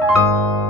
you